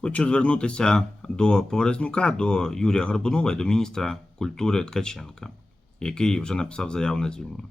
Хочу звернутися до Поворознюка, до Юрія Горбунова і до міністра культури Ткаченка, який вже написав заяву на звільнення.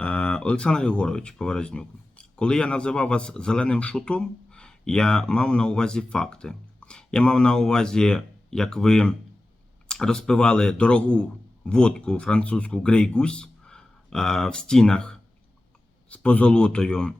Е, Олександр Григорович Поворознюк, коли я називав вас зеленим шутом, я мав на увазі факти. Я мав на увазі, як ви розпивали дорогу водку французьку Грей Гусь е, в стінах з позолотою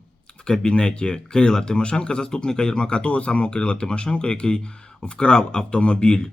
кабінеті Кирила Тимошенка, заступника Єрмака, того самого Кирила Тимошенка, який вкрав автомобіль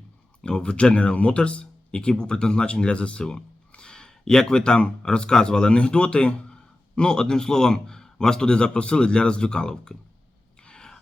в General Motors, який був предназначений для ЗСУ. Як ви там розказували анекдоти, ну, одним словом, вас туди запросили для розвлікаловки.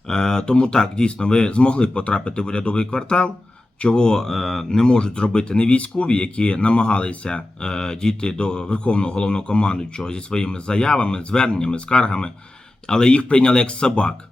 Е, тому так, дійсно, ви змогли потрапити в урядовий квартал, чого е, не можуть зробити не військові, які намагалися е, дійти до Верховного головнокомандуючого зі своїми заявами, зверненнями, скаргами, але їх прийняли як собак.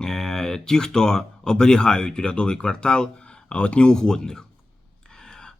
Е, ті, хто оберігають урядовий квартал, от неугодних.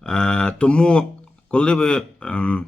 Е, тому, коли ви ем,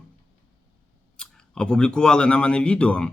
опублікували на мене відео,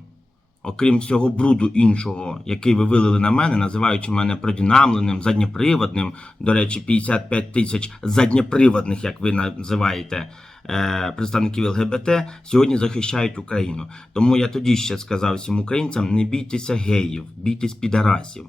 окрім всього бруду іншого, який ви вилили на мене, називаючи мене продінамленим, заднєприводним, до речі, 55 тисяч заднєприводних, як ви називаєте, представників ЛГБТ, сьогодні захищають Україну. Тому я тоді ще сказав всім українцям: не бійтеся геїв, бійтесь підарасів.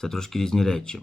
Це трошки різні речі.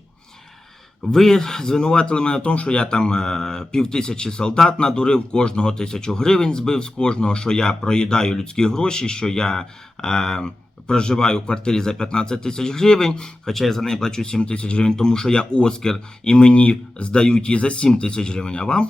Ви звинуватили мене в тому, що я там е, пів тисячі солдат надурив, кожного тисячу гривень збив з кожного, що я проїдаю людські гроші, що я е, проживаю в квартирі за 15 тисяч гривень, хоча я за неї плачу 7 тисяч гривень, тому що я Оскар і мені здають її за 7 тисяч гривень. А вам,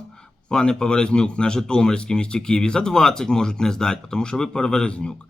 пане Поворознюк, на Житомирській місті Києві за 20 можуть не здати, тому що ви Поворознюк.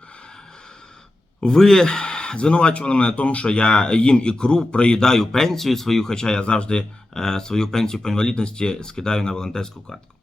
Ви звинувачували мене в тому, що я їм ікру, проїдаю пенсію свою, хоча я завжди е, свою пенсію по інвалідності скидаю на волонтерську картку.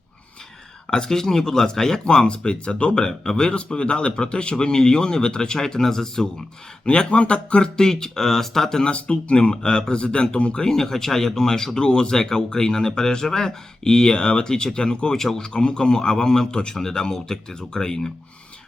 А скажіть мені, будь ласка, а як вам спиться добре? Ви розповідали про те, що ви мільйони витрачаєте на ЗСУ. Ну як вам так кортить е, стати наступним е, президентом України? Хоча я думаю, що другого зека Україна не переживе, і е, в отличие від Януковича, уж кому кому, а вам ми точно не дамо втекти з України.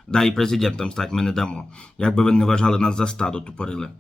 Да, і президентом стати ми не дамо. Як би ви не вважали нас за стадо тупорили.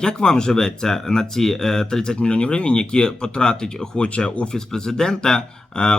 Як вам живеться на ці е, 30 мільйонів гривень, які потратить хоче офіс президента,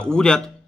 уряд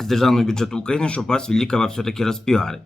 з державного бюджету України, щоб вас Великого все-таки розпіарить?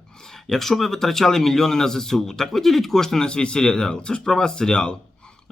Якщо ви витрачали мільйони на ЗСУ, так виділіть кошти на свій серіал. Це ж про вас серіал.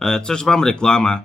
Е, Це ж вам реклама.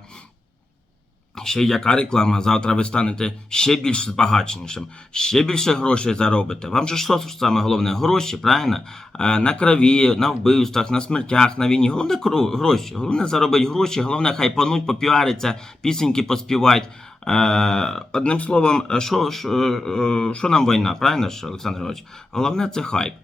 Ще яка реклама? Завтра ви станете ще більш збагаченішим, ще більше грошей заробите. Вам же що саме головне? Гроші, правильно? Е, На крові, на вбивствах, на смертях, на війні. Головне гроші. Головне заробити гроші, головне хайпануть, попіариться, пісеньки поспівати. Е, Одним словом, е, що, що, що нам війна, правильно ж, Олександр Іванович? Головне це хайп.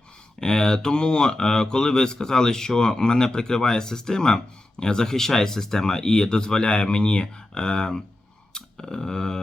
Е, Тому, е, коли ви сказали, що мене прикриває система, е, захищає система і дозволяє мені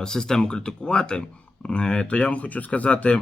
систему критикувати, то я вам хочу сказати,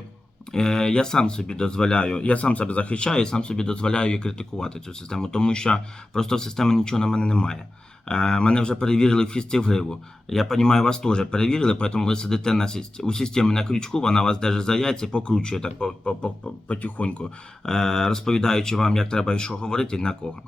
я сам собі дозволяю, я сам себе захищаю і сам собі дозволяю її критикувати цю систему, тому що просто в системі нічого на мене немає. Е, Мене вже перевірили в фісті в гриву. Я розумію, вас теж перевірили, тому ви сидите на у системі на крючку, вона вас держить за яйця, покручує так по- по- по- по- потихоньку, е, розповідаючи вам, як треба і що говорити, і на кого.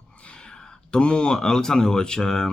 Тому, Олександр Григорович, е,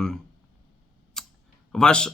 ваш,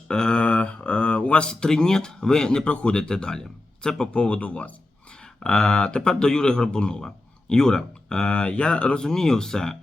у вас три «нет», ви не проходите далі. Це по поводу вас. Тепер до Юри Горбунова. Юра, я розумію все.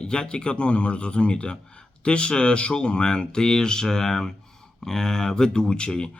Я тільки одного не можу зрозуміти. Ти ж е, шоумен, ти ж е, е, ведучий.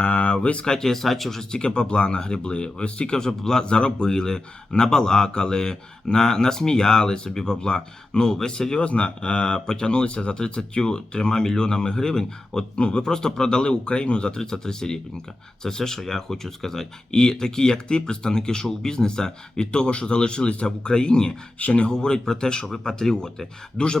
Ви з Катєю Сачі вже стільки бабла нагребли, ви стільки вже бабла заробили, набалакали, на, насміяли собі бабла. Ну, ви серйозно е, потягнулися за 33 мільйонами гривень. От, ну, ви просто продали Україну за 33 серебрянка. Це все, що я хочу сказати. І такі, як ти, представники шоу-бізнесу, від того, що залишилися в Україні, ще не говорять про те, що ви патріоти. Дуже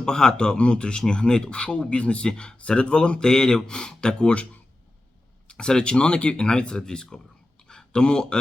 багато внутрішніх гнид в шоу-бізнесі, серед волонтерів також серед чиновників і навіть серед військових. Тому е,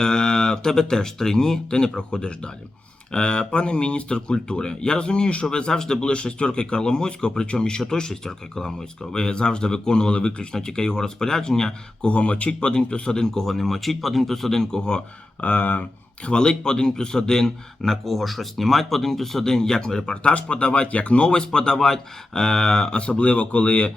в тебе теж три ні, ти не проходиш далі. Е, пане міністр культури, я розумію, що ви завжди були шестерки Коломойського, причому що той шестерки Коломойського. Ви завжди виконували виключно тільки його розпорядження, кого мочить по 1 плюс 1, кого не мочить по 1 плюс 1, кого е, хвалить по 1 плюс 1, на кого щось знімати по 1 плюс 1, як репортаж подавати, як новость подавати, е, особливо коли е,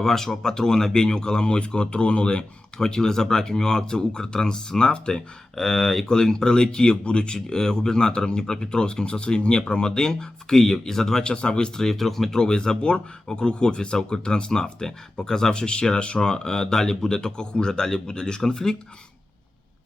вашого патрона Беню Коломойського тронули, хотіли забрати у нього акцію Укртранснафти, е, і коли він прилетів, будучи е, губернатором Дніпропетровським зі своїм Дніпром 1 в Київ і за два часа вистроїв трьохметровий забор вокруг офіса Укртранснафти, показавши ще раз, що е, далі буде тільки хуже, далі буде лише конфлікт.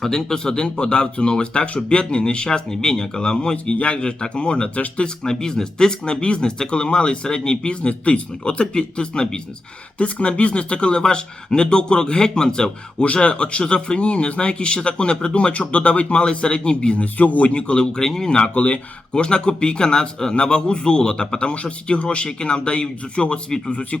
Один плюс один подав цю новость так, що бідний, нещасний Беня Коломойський, як же ж так можна? Це ж тиск на бізнес. Тиск на бізнес це коли малий середній бізнес тиснуть. Оце тиск на бізнес. Тиск на бізнес це коли ваш недокурок гетьманцев уже от шизофренії не знає, які ще закони придумати, щоб додавити малий середній бізнес. Сьогодні, коли в Україні війна, коли кожна копійка на, на вагу золота, тому що всі ті гроші, які нам дають з усього світу, з усіх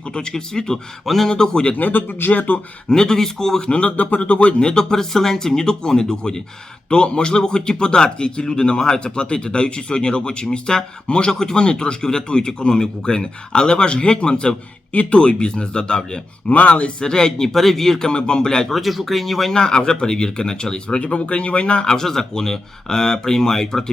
куточків світу, вони не доходять ні до бюджету, ні до військових, ні до передової, ні до переселенців, ні до кого не доходять. То можливо, хоч ті податки, які люди намагаються платити, даючи сьогодні робочі місця, може, хоч вони трошки врятують економіку України. Але ваш гетьманцев і той бізнес задавлює. Малий, середній, перевірками бомблять. Вроді ж в Україні війна, а вже перевірки почались. Вроді в Україні війна, а вже закони е, приймають проти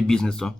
бізнесу.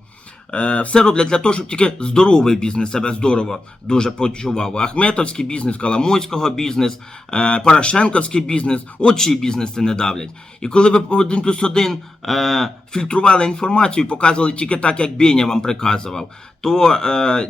Е, Все роблять для того, щоб тільки здоровий бізнес себе здорово дуже почував. Ахметовський бізнес, Коломойського бізнес, е, Порошенковський бізнес, от чий бізнес не давлять. І коли ви по один плюс один е, фільтрували інформацію, і показували тільки так, як Беня вам приказував, то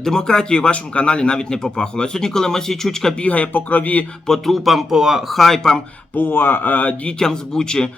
демократію в вашому каналі навіть не попахало. А сьогодні, коли Масійчучка бігає по крові, по трупам, по хайпам, по дітям з Бучі,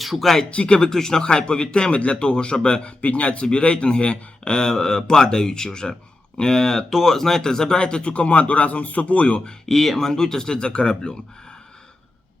шукає тільки виключно хайпові теми для того, щоб підняти собі рейтинги, е, е, падаючи вже. Е, то знаєте, забирайте цю команду разом з собою і мандуйте слід за кораблем.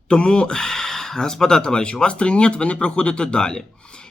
Тому, господа товариші, у вас тренет, ви не проходите далі.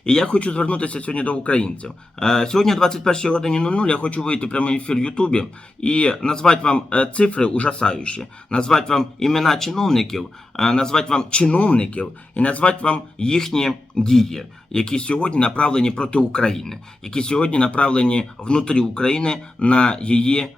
І я хочу звернутися сьогодні до українців. Е, Сьогодні, о 21 годині 00, я хочу вийти в ефір Ютубі і назвати вам е, цифри ужасаючі, назвати вам імена чиновників, е, назвати вам чиновників і назвати вам їхні дії, які сьогодні направлені проти України, які сьогодні направлені внутрі України на її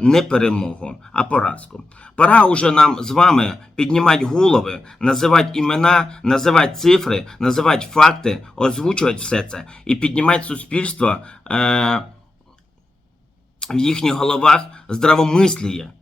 не перемогу, а поразку. Пора уже нам з вами піднімати голови, називати імена, називати цифри, називати факти, озвучувати все це і піднімати суспільство е, в їхніх головах здравомисліє.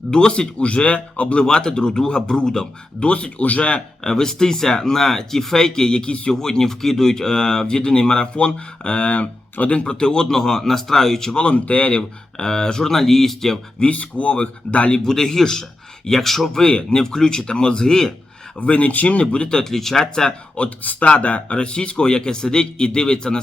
Досить уже обливати друг друга брудом, досить уже е, вестися на ті фейки, які сьогодні вкидують е, в єдиний марафон е, один проти одного, настраюючи волонтерів, е, журналістів, військових. Далі буде гірше. Якщо ви не включите мозги, ви нічим не будете відлічатися від стада російського, яке сидить і дивиться на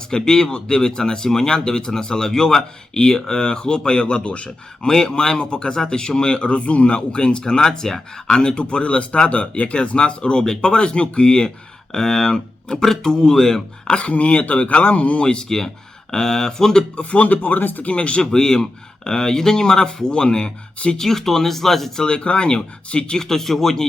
Скабєєву, дивиться на Сімонян, дивиться на Соловйова і е, хлопає в ладоші. Ми маємо показати, що ми розумна українська нація, а не тупориле стадо, яке з нас роблять поворознюки, е, притули, Ахметови, Коломойські. Е, Фонди, фонди повернись таким, як живим, е, єдині марафони, всі ті, хто не злазить з телеекранів, всі ті, хто сьогодні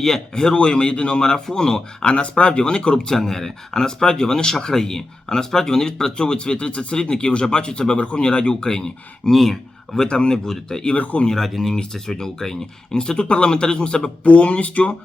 є героями єдиного марафону, а насправді вони корупціонери, а насправді вони шахраї, а насправді вони відпрацьовують свої 30 срібників і вже бачать себе в Верховній Раді України. Ні. Ви там не будете. І Верховній Раді не місце сьогодні в Україні. Інститут парламентаризму себе повністю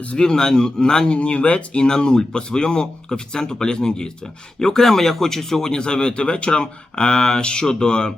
звів на, на нівець і на нуль по своєму коефіцієнту полезних дій. І окремо я хочу сьогодні заявити вечором е, щодо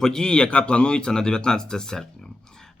події, яка планується на 19 серпня.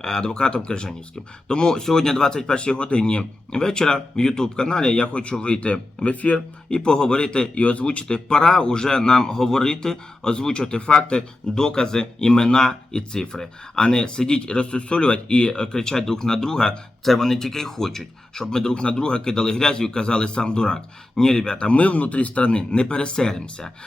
Е, Адвокатом Кержанівським. Тому сьогодні, о 21 годині вечора, в Ютуб-каналі я хочу вийти в ефір і поговорити і озвучити. Пора уже нам говорити, озвучувати факти, докази, імена і цифри, а не сидіть розсусолювати і кричать друг на друга. Це вони тільки й хочуть, щоб ми друг на друга кидали грязю і казали сам дурак. Ні, ребята, ми внутрі страни не переселимося.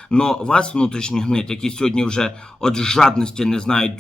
Но вас внутрішні гнит, які сьогодні вже від жадності не знають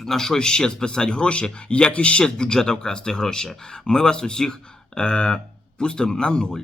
на що ще списати гроші, як іще з бюджету вкрасти гроші. Ми вас усіх е, пустимо на нуль.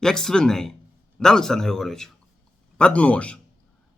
Як свиней. Да, Олександр Григорович? Под нож.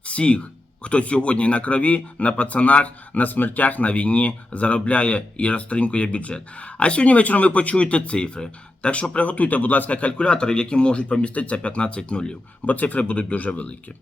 Всіх, хто сьогодні на крові, на пацанах, на смертях, на війні заробляє і розтринкує бюджет. А сьогодні вечором ви почуєте цифри. Так що приготуйте, будь ласка, калькулятори, в які можуть поміститися 15 нулів, бо цифри будуть дуже великі.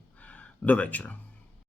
До вечора.